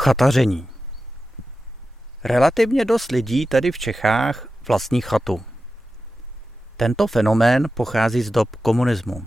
Chataření Relativně dost lidí tady v Čechách vlastní chatu. Tento fenomén pochází z dob komunismu.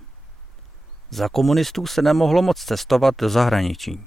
Za komunistů se nemohlo moc cestovat do zahraničí.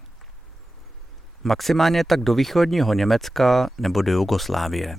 Maximálně tak do východního Německa nebo do Jugoslávie.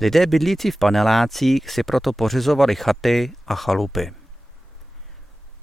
Lidé bydlící v panelácích si proto pořizovali chaty a chalupy.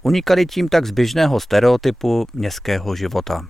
Unikali tím tak z běžného stereotypu městského života.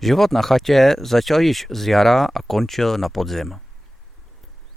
Život na chatě začal již z jara a končil na podzim.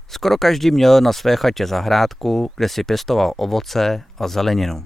Skoro každý měl na své chatě zahrádku, kde si pěstoval ovoce a zeleninu.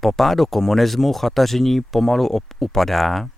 Po pádu komunismu chataření pomalu upadá,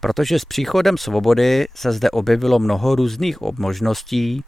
protože s příchodem svobody se zde objevilo mnoho různých možností,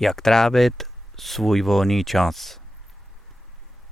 jak trávit svůj volný čas.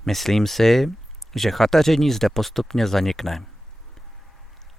Myslím si, že chataření zde postupně zanikne.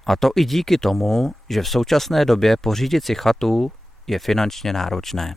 A to i díky tomu, že v současné době pořídit si chatu je finančně náročné.